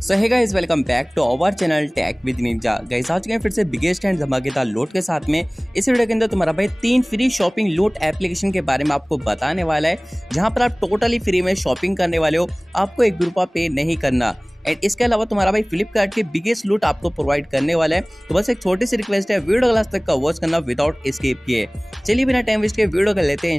So hi guys welcome back to our channel tech with ninja guys आज हैं फिर से बिगेस्ट एंड धमाकेदार लोट के साथ में इस वीडियो के अंदर तुम्हारा भाई तीन फ्री शॉपिंग लोट एप्लीकेशन के बारे में आपको बताने वाला है, जहाँ पर आप टोटली फ्री में शॉपिंग करने वाले हो। आपको एक रुपया पे नहीं करना। एंड इसके अलावा तुम्हारा भाई फ्लिपकार्ट के बिगेस्ट लूट आपको प्रोवाइड करने वाला है। तो बस एक छोटी सी रिक्वेस्ट है वीडियो क्लास तक का वॉच करना विदाउट स्किप किए। चलिए बिना टाइम वेस्ट के वीडियो कर लेते हैं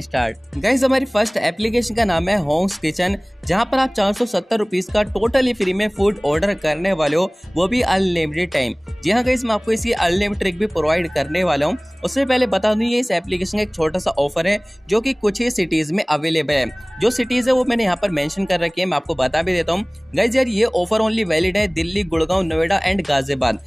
स्टार्ट गाइज़ हमारी फ़र्स्ट एप्लीकेशन का नाम है होम्स किचन जहाँ पर आप चार सौ सत्तर का टोटली फ्री में फ़ूड ऑर्डर करने वाले हो, वो भी अनलिमिटेड टाइम जी हाँ गाइज़ मैं आपको इसकी अनलिमिटेड ट्रिक भी प्रोवाइड करने वाला हूँ। उससे पहले बता दूँ, ये इस एप्लीकेशन का एक छोटा सा ऑफ़र है, जो कि कुछ ही सिटीज़ में अवेलेबल है। जो सिटीज़ है, वो मैंने यहाँ पर मैंशन कर रखी है, मैं आपको बता भी देता हूँ। गाइज़ यार, ये ऑफ़र ओनली वैलिड है दिल्ली, गुड़गांव, नोएडा एंड गाजियाबाद।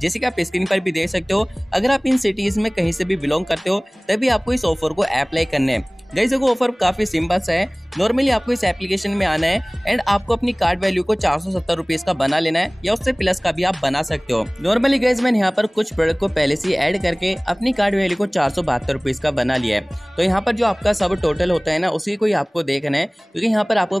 जैसे कि आप स्क्रीन पर भी देख सकते हो, अगर आप इन सिटीज़ में कहीं से भी बिलोंग करते हो, तभी आपको इस ऑफ़र को अप्लाई करने हैं। गई देखो ऑफ़र काफ़ी सिंपल सा है। नॉर्मली आपको इस एप्लीकेशन में आना है एंड आपको अपनी कार्ड वैल्यू को चार सौ सत्तर का बना लेना है या उससे प्लस का भी आप बना सकते हो। नॉर्मली गैस मैंने यहाँ पर कुछ प्रोडक्ट को पहले से ऐड करके अपनी कार्ड वैल्यू को चार सौ बहत्तर रुपीज़ का बना लिया है। तो यहाँ पर जो आपका सब टोटल होता है ना, उसी को ही आपको देखना है क्योंकि यहाँ पर आपको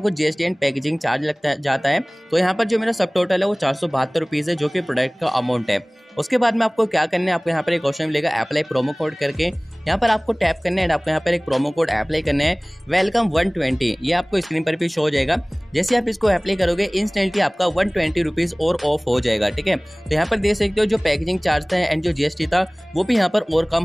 कुछ जीएसटी एंड पैकेजिंग चार्ज लगता जाता है। तो यहाँ पर जो मेरा सब टोटल है वो चार सौ बहत्तर रुपीज़ है जो कि प्रोडक्ट का अमाउंट है। उसके बाद में आपको क्या करना है, आपको यहाँ पर एक क्वेश्चन मिलेगा अप्लाई प्रोमो कोड करके। यहाँ पर आपको टैप करना है, आपको यहाँ पर एक प्रोमो कोड अप्लाई करना है वेलकम 120 ये आपको स्क्रीन पर भी शो हो जाएगा। जैसे आप इसको अप्लाई करोगे इंस्टेंटली आपका वन ट्वेंटी रुपीज़ और ऑफ़ हो जाएगा, ठीक है? तो यहाँ पर देख सकते हो जो पैकेजिंग चार्ज था एंड जो जीएसटी था, वो भी यहाँ पर और कम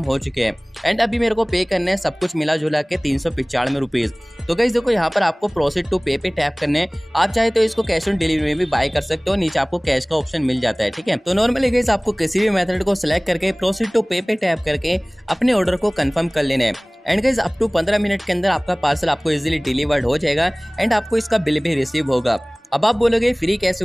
हो चुके हैं। एंड अभी मेरे को पे करना है, सब कुछ मिला जुला के तीन सौ पिचानवे रुपीज़ तो गई देखो यहाँ पर आपको प्रोसीड टू पे पे टैप करने है। आप चाहे तो इसको कैश ऑन डिलीवरी में भी बाय कर सकते हो, नीचे आपको कैश का ऑप्शन मिल जाता है, ठीक है? तो नॉर्मली गई आपको किसी भी मेथड को सिलेक्ट करके प्रोसीड टू पे पे टैप करके, अपने ऑर्डर को कंफर्म कर लेना है। एंड गाइज़ अप टू पंद्रह मिनट के अंदर आपका पार्सल आपको इजीली डिलीवर्ड हो जाएगा एंड आपको इसका बिल भी रिसीव होगा। अब आप बोलोगे, फ्री कैसे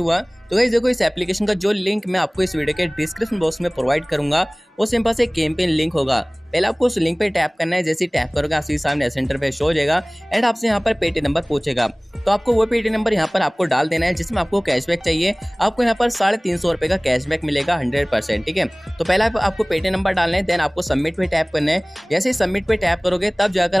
हुआ? तो गाइज़ देखो इस एप्लीकेशन का जो लिंक मैं आपको इस वीडियो के डिस्क्रिप्शन बॉक्स में प्रोवाइड करूँगा वो सिंपल से कैंपेन लिंक होगा। पहले आपको उस लिंक पे टैप करना है जैसे टैप करोगे आपके सामने सेंटर पे शो हो जाएगा एंड आपसे यहाँ पर पेटी नंबर पूछेगा। तो आपको वो पेटी नंबर यहाँ पर आपको डाल देना है जिसमें आपको कैशबैक चाहिए। आपको यहाँ पर साढ़े तीन सौ रुपए का कैशबैक मिलेगा हंड्रेड परसेंट ठीक है? तो पहले आप, आपको पेटी नंबर डालना है देन आपको सबमिट पे टैप करना है। जैसे सबमिट पे टैप करोगे तब जाकर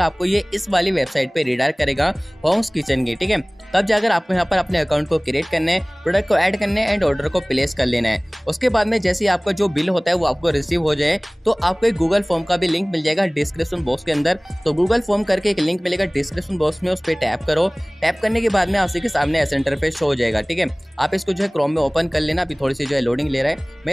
आपको ये इस वाली वेबसाइट पर रिडायर करेगा होम्स किचन की ठीक है? तब जाकर आपको यहाँ पर अपने अकाउंट को क्रिएट करना है प्रोडक्ट को ऐड करना एंड ऑर्डर को प्लेस कर लेना है। उसके बाद में जैसे आपका जो बिल होता है वो आपको रिसीव हो जाए तो आपको एक गूगल फॉर्म का भी लिंक मिल जाएगा डिस्क्रिप्शन बॉक्स के अंदर। तो गूगल फॉर्म करके एक लिंक मिलेगा डिस्क्रिप्शन बॉक्स में, उस पर टैप करो। टैप करने के बाद में आपसे के सामने सेंटर पे शो हो जाएगा, ठीक है? आप इसको जो है क्रोम में ओपन कर लेना, अभी थोड़ी सी जो है लोडिंग ले रहा है। मैं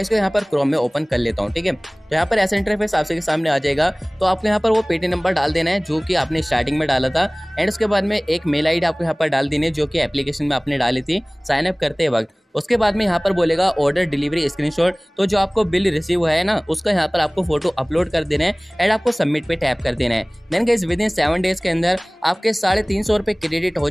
इसको यहाँ पर क्रोम में ओपन कर लेता हूँ, ठीक है? तो यहाँ पर ऐसा इंटरफेस आपसे के सामने आ जाएगा। तो आपको यहाँ पर वो पेटी नंबर डाल देना है, जो कि आपने स्टार्टिंग में डाला था। एंड उसके बाद में एक मेल आईडी आपको यहाँ पर डाल देनी है जो कि एप्लीकेशन में आपने डाली थी साइनअप करते वक्त। उसके बाद में यहाँ पर बोलेगा ऑर्डर डिलीवरी स्क्रीनशॉट तो जो आपको बिल रिसीव हुआ है ना, उसका यहाँ पर आपको फ़ोटो अपलोड कर देना है एंड आपको सबमिट पे टैप कर देना है। Then guys within seven days के अंदर आपके साढ़े तीन सौ रुपए क्रेडिट हो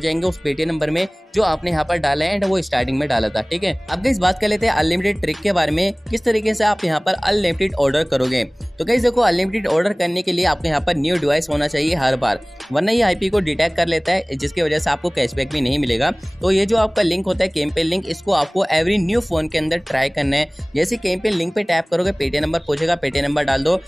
जाएँगे उस पेटीएम नंबर में, जो आपने यहाँ पर डाला है एंड वो स्टार्टिंग में डाला था, ठीक है? अब इस बात कर लेते हैं अनलिमिटेड ट्रिक के बारे में, किस तरीके से आप यहाँ पर अनलिमिटेड ऑर्डर करोगे। तो कहीं देखो अनलिमिटेड ऑर्डर करने के लिए आपको यहाँ पर न्यू डिवाइस होना चाहिए हर बार, वरना ये आईपी को डिटेक्ट कर लेता है, जिसकी वजह से आपको कैशबैक भी नहीं मिलेगा। तो ये जो आपका लिंक होता है कैंपेन लिंक इसको आपको एवरी न्यू फ़ोन के अंदर ट्राई करना है। जैसे कैंपेन लिंक पे टैप करोगे पेटीएम नंबर पूछेगा पेटीएम नंबर डाल दो।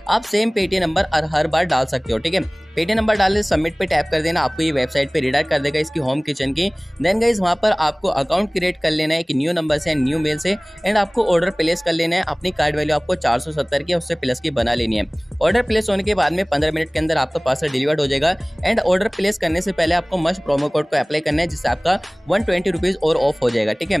आप सेम पेटीएम नंबर हर बार डाल सकते हो, ठीक है? पेटीएम नंबर डाल सबमिट पे टैप कर देना, आपको ये वेबसाइट पे रिडायरेक्ट कर देगा इसकी होम किचन की। देन गाइज़ वहाँ पर आपको अकाउंट क्रिएट कर लेना है, एक न्यू नंबर से न्यू मेल से एंड आपको ऑर्डर प्लेस कर लेना है। अपनी कार्ड वैल्यू आपको चार सौ सत्तर की, उससे प्लस की बना लेनी है। ऑर्डर प्लेस होने के बाद में पंद्रह मिनट के अंदर आपका पार्सल डिलीवर्ड हो जाएगा। एंड ऑर्डर प्लेस करने से पहले आपको मस्ट प्रोमो कोड को अप्लाई करना है, जिससे आपका वन ट्वेंटी और ऑफ़ हो जाएगा, ठीक है?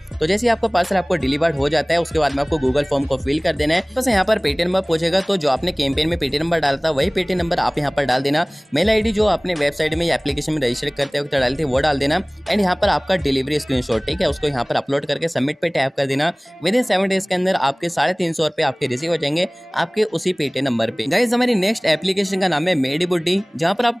तो जैसे आपका पार्सल आपको डिलीवर हो जाता है, उसके बाद में आपको गूगल फॉर्म को फिल कर देना है। बस यहाँ पर पेटीएम नंबर पूछेगा तो जो आपने कैंपेन में पेटीएम नंबर डाला था, वही पेटीएम नंबर आप यहाँ पर डाल देना। मेल आईडी जो अपने वेबसाइट में एप्लीकेशन में रजिस्टर करते वक्त डाली थी, वो डाल देना। एंड यहाँ पर आपका डिलीवरी स्क्रीनशॉट ठीक है, उसको यहाँ पर अपलोड करके सबमिट पे टैप कर देना। विद इन सेवन डेज़ के अंदर आपके साढ़े तीन आपके रिसीव हो जाएँगे आपके उसी पेटे नंबर पे। गाइज़ हमारी नेक्स्ट एप्लीकेशन का नाम है मेडी बुड्डी जहाँ पर आप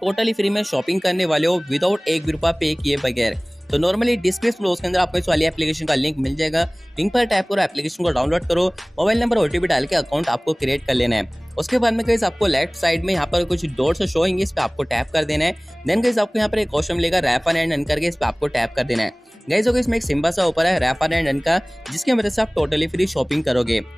टोटली फ्री में शॉपिंग करने वाले हो विदाउट एक भी रुपया पे किए बगैर। तो नॉर्मली डिस्क्रिप्शन बॉक्स के अंदर आपको इस वाली एप्लीकेशन का लिंक मिल जाएगा। लिंक पर टैप करो एप्लीकेशन को डाउनलोड करो मोबाइल नंबर ओटीपी डाल के अकाउंट आपको क्रिएट कर लेना है। उसके बाद में कहीं आपको लेफ़्ट साइड में यहाँ पर कुछ डोर्स शो होंगे इस पर आपको टैप कर देना है। देन कहीं आपको यहाँ पर एक क्वेश्चन मिलेगा रैफर एंड रन करके इस पर आपको टैप कर देना है। गैस होगा इसमें एक सिंपल सा ऊपर है रैफर एंड रन का, जिसकी मदद से आप टोटली फ्री शॉपिंग करोगे।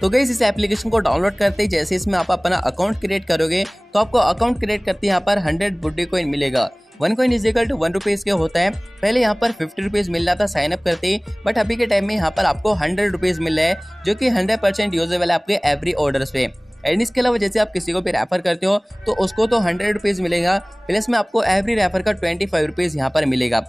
तो गैस इस एप्लीकेशन को डाउनलोड करते ही जैसे इसमें आप अपना अकाउंट क्रिएट करोगे तो आपको अकाउंट क्रिएट करते यहाँ पर हंड्रेड बुड्डी कोइन मिलेगा। One coin is equal to one rupees के होता है। पहले यहाँ पर फिफ्टी रुपीज़ मिल रहा था साइनअप करते। ही बट अभी के टाइम में यहाँ पर आपको हंड्रेड रुपीज़ मिल रहा है, जो कि हंड्रेड परसेंट यूजेबल है आपके एवरी ऑर्डर पे। एंड इसके अलावा जैसे आप किसी को भी रेफर करते हो तो उसको तो हंड्रेड रुपीज़ मिलेगा। प्लस में आपको एवरी रेफर का ट्वेंटी फाइव रुपीज़ यहाँ पर मिलेगा।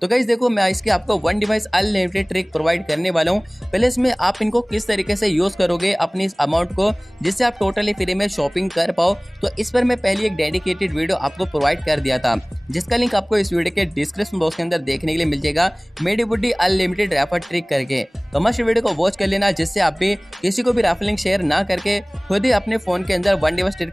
तो गाइज़ देखो, मैं इसके आपको one device unlimited trick provide करने वाला हूँ। पहले इसमें आप इनको किस तरीके से यूज़ करोगे अपनी इस अमाउंट को, जिससे आप टोटली फ्री में शॉपिंग कर पाओ। तो इस पर मैं पहले एक डेडिकेटेड वीडियो आपको प्रोवाइड कर दिया था, जिसका लिंक आपको इस वीडियो के डिस्क्रिप्शन बॉक्स के अंदर देखने के लिए मिल जाएगा। मेडी बुड्डी अनलिमिटेड रेफर ट्रिक करके। तो मस्ट वीडियो को वॉच कर लेना, जिससे आप भी किसी को भी रेफर लिंक शेयर ना करके, खुद ही अपने फ़ोन के अंदर वन डिवाइस ट्रिक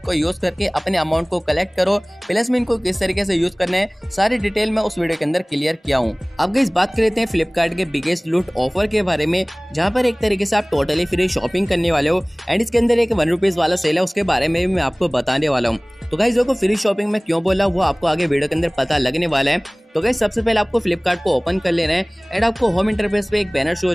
को यूज़ करके अपने अमाउंट को कलेक्ट करो। प्लस में इनको किस तरीके से यूज़ करना है, सारी डिटेल में उस वीडियो के अंदर क्लियर किया हूँ। अब इस बात कर लेते हैं फ्लिपकार्ट के बिगेस्ट लूट ऑफ़र के बारे में, जहाँ पर एक तरीके से आप टोटली फ्री शॉपिंग करने वाले हो एंड इसके अंदर एक वन रुपीज़ वाला सेल है, उसके बारे में भी मैं आपको बताने वाला हूँ। तो गाइज़ देखो फ्री शॉपिंग में क्यों बोला, वो आपको आगे वीडियो के अंदर पता लगने वाला है। तो गाइज़ सबसे पहले आपको फ्लिपकार्ट को ओपन कर लेना है एंड आपको होम इंटरफेस पे एक बैनर शो हो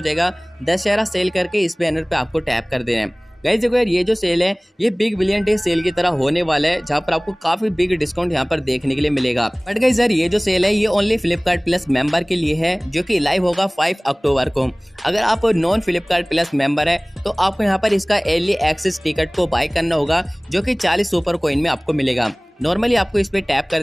जाएगा, दशहरा सेल करके इस बैनर पे आपको टैप कर देना है। गाइज़ देखो यार, ये जो सेल है, ये बिग बिलियन डे सेल की तरह होने वाला है, जहाँ पर आपको काफ़ी बिग डिस्काउंट यहाँ पर देखने के लिए मिलेगा। बट गाइज़ यार, ये जो सेल है, ये ओनली फ्लिपकार्ट प्लस मेंबर के लिए है, जो कि लाइव होगा 5 अक्टूबर को। अगर आप नॉन फ्लिपकार्ट प्लस मेंबर है तो आपको यहाँ पर इसका एर्ली एक्सेस टिकट को बाय करना होगा, जो की चालीस सुपर कोइन में आपको मिलेगा। नॉर्मली आपको इस पर टैप कर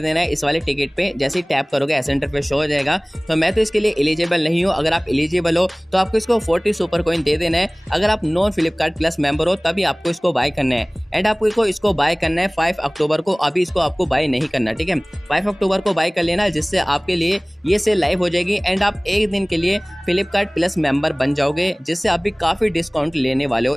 देना है, इस वाले टिकट पे। जैसे ही टैप करोगे ऐसे इंटरफेस शो हो जाएगा। तो मैं तो इसके लिए एलिजिबल नहीं हूँ। अगर आप एलिजिबल हो तो आपको इसको फोर्टी सुपर कॉइन दे देना है। अगर आप नॉन फ्लिपकार्ट प्लस मेंबर हो, तभी आपको इसको बाय करना है। एंड आपको इसको इसको बाय करना है फाइव अक्टूबर को। अभी इसको आपको बाय नहीं करना, ठीक है? फाइव अक्टूबर को बाय कर लेना, जिससे आपके लिए ये सेल लाइव हो जाएगी। एंड आप एक दिन के लिए फ्लिपकार्ट प्लस मेंबर बन जाओगे, जिससे आप भी काफ़ी डिस्काउंट लेने वाले हो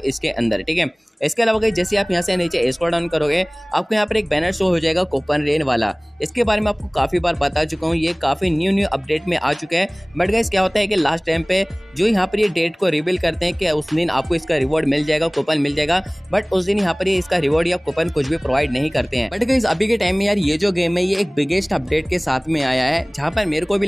इसके अंदर, ठीक है? इसके अलावा जैसे आप यहाँ से नीचे स्क्रॉल डाउन करोगे, आपको यहाँ पर एक बैनर शो हो जाएगा। कूपन रेन वाला। इसके बारे में आपको काफ़ी बार बता चुका हूँ, ये काफ़ी न्यू न्यू अपडेट में आ चुका है। बट गाइस क्या होता है कि लास्ट टाइम पे जो यहाँ पर ये डेट को रिवील करते हैं कि उस दिन आपको इसका रिवॉर्ड मिल जाएगा कूपन मिल जाएगा बट उस दिन यहाँ पर ये इसका रिवॉर्ड या कूपन कुछ भी प्रोवाइड नहीं करते हैं। बट गाइस अभी के टाइम में यार ये जो गेम है, ये एक बिगेस्ट अपडेट के साथ में आया है, जहाँ पर मेरे को भी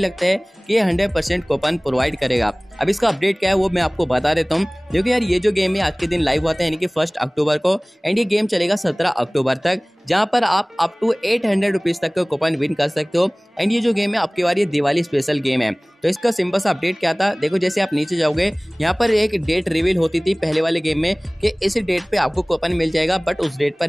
लगता है कि ये हंड्रेड परसेंट कूपन प्रोवाइड करेगा। अब इसका अपडेट क्या है, वो मैं आपको बता देता हूँ। क्योंकि यार, ये जो गेम है, आज के दिन लाइव होता है यानी कि फ़र्स्ट अक्टूबर को एंड ये गेम चलेगा सत्रह अक्टूबर तक। जहाँ पर आप up to eight hundred rupees तक का कूपन विन कर सकते हो। एंड ये जो गेम है, आपके बार ये दिवाली स्पेशल गेम है। तो इसका सिंपल सा अपडेट क्या था? देखो, जैसे आप नीचे जाओगे, यहाँ पर एक डेट रिवील होती थी पहले वाले गेम में कि इस डेट पे आपको कूपन मिल जाएगा बट उस डेट पर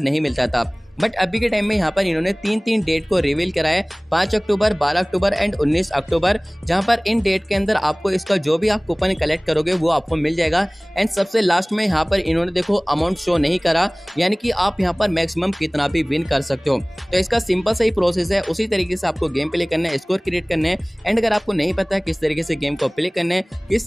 नहीं मिलता था। बट अभी के टाइम में यहाँ पर इन्होंने तीन तीन डेट को रिवील करा है। पाँच अक्टूबर, बारह अक्टूबर एंड उन्नीस अक्टूबर। जहाँ पर इन डेट के अंदर आपको इसका जो भी आप कूपन कलेक्ट करोगे, वो आपको मिल जाएगा। एंड सबसे लास्ट में यहाँ पर इन्होंने देखो अमाउंट शो नहीं करा। यानी कि आप यहाँ पर मैक्सिमम कितना भी विन कर सकते हो। तो इसका सिंपल सही प्रोसेस है। उसी तरीके से आपको गेम प्ले करना है स्कोर क्रिएट करना है। एंड अगर आपको नहीं पता है किस तरीके से गेम को प्ले करना है, किस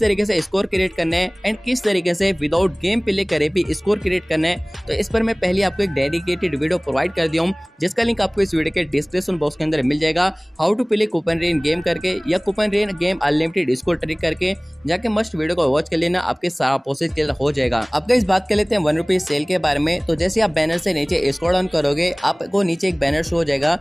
तरीके से स्कोर क्रिएट करना है एंड किस तरीके से विदाउट गेम प्ले करे भी स्कोर क्रिएट करना है तो इस पर मैं पहले आपको एक डेडिकेटेड वीडियो प्रोवाइड कर दिया हूँ, जिसका लिंक आपको इस वीडियो के डिस्क्रिप्शन बॉक्स के अंदर मिल जाएगा। How to play coupon rain game करके या कूपन रेन गेम अनलिमिटेड इसको ट्रिक करके, जाके मस्ट वीडियो को वॉच कर लेना, आपके सारा प्रोसेस क्लियर हो जाएगा। अब इस बात कर लेते हैं वन रुपीज़ सेल के बारे में। तो जैसे आप बैनर से नीचे स्क्रॉल ऑन करोगे, आपको नीचे एक बैनर शो हो जाएगा,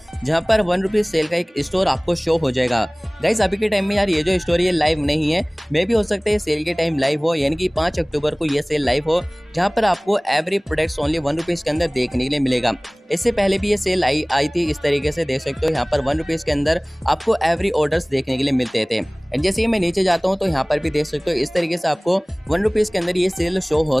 जहाँ पर वन रुपीज़ सेल का एक स्टोर आपको शो हो जाएगा। गाइस अभी के टाइम में यार ये जो स्टोर ये लाइव नहीं है मे भी हो सकता है सेल के टाइम लाइव हो, यानी कि पाँच अक्टूबर को ये सेल लाइव हो, जहाँ पर आपको every products only one rupees के अंदर देखने के लिए मिलेगा। इससे पहले भी ये सेल आई आई थी, इस तरीके से देख सकते हो, यहाँ पर वन रुपीज़ के अंदर आपको एवरी ऑर्डर्स देखने के लिए मिलते थे। एंड जैसे ही मैं नीचे जाता हूँ तो यहाँ पर भी देख सकते हो, इस तरीके से आपको वन रुपीज़ के अंदर ये सेल शो हो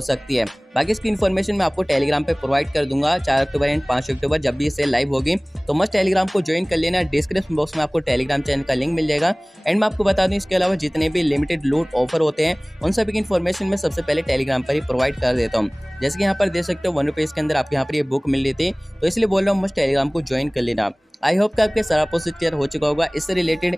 सकती है। बाकी इसकी इन्फॉर्मेशन मैं आपको टेलीग्राम पे प्रोवाइड कर दूँगा, चार अक्टूबर एंड पाँच अक्टूबर जब भी सेल लाइव होगी। तो मस्ट टेलीग्राम को ज्वाइन कर लेना डिस्क्रिप्शन बॉक्स में आपको टेलीग्राम चैनल का लिंक मिल जाएगा। एंड मैं आपको बता दूँ, इसके अलावा जितने भी लिमिटेड लूट ऑफ़र होते हैं, उन सभी की इन्फॉर्मेशन मैं सबसे पहले टेलीग्राम पर ही प्रोवाइड कर देता हूँ। जैसे कि यहाँ पर देख सकते हो वन रुपीज़ के अंदर आपके यहाँ पर ये बुक मिल रही थी तो इसलिए बोल रहा हूँ मस्ट टेलीग्राम को ज्वाइन कर लेना। आई होप कि आपके सारा पोस्ट क्लियर हो चुका होगा। इससे रिलेटेड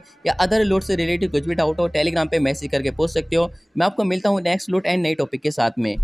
या अदर लोड से रिलेटेड कुछ भी डाउट हो टेलीग्राम पे मैसेज करके पूछ सकते हो। मैं आपको मिलता हूँ नेक्स्ट लूट एंड नई टॉपिक के साथ में।